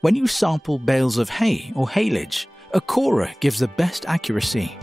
When you sample bales of hay or haylage, a corer gives the best accuracy.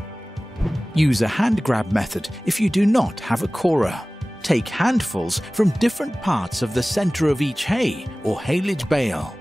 Use a hand grab method if you do not have a corer. Take handfuls from different parts of the center of each hay or haylage bale.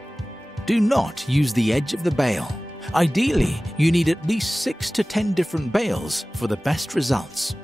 Do not use the edge of the bale. Ideally, you need at least 6 to 10 different bales for the best results.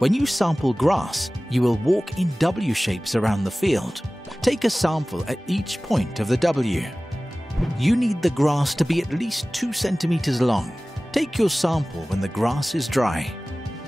When you sample grass, you will walk in W shapes around the field. Take a sample at each point of the W. You need the grass to be at least 2 centimeters long. Take your sample when the grass is dry.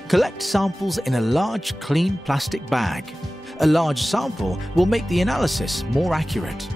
Collect samples in a large, clean plastic bag. A large sample will make the analysis more accurate.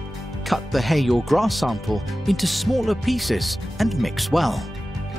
Cut the hay or grass sample into smaller pieces and mix well.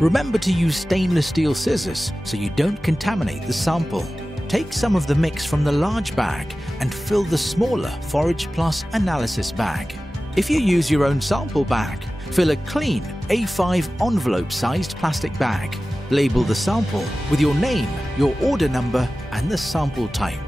Remember to use stainless steel scissors so you don't contaminate the sample. Take some of the mix from the large bag and fill the smaller Forage Plus analysis bag. If you use your own sample bag, fill a clean A5 envelope-sized plastic bag. Label the sample with your name, your order number and the sample type.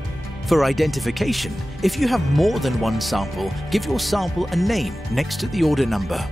For identification, if you have more than one sample, give your sample a name next to the order number.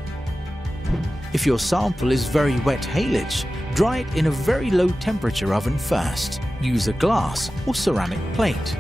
If your sample is very wet haylage, dry it in a very low temperature oven first. Use a glass or ceramic plate.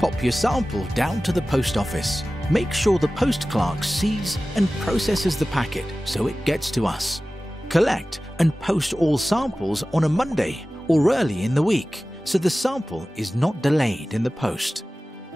Pop your sample down to the post office. Make sure the post clerk sees and processes the packet so it gets to us. Collect and post all samples on a Monday or early in the week so the sample is not delayed in the post.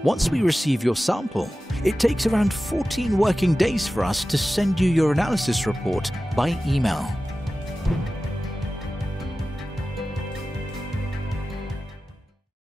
Once we receive your sample, it takes around 14 working days for us to send you your analysis report by email.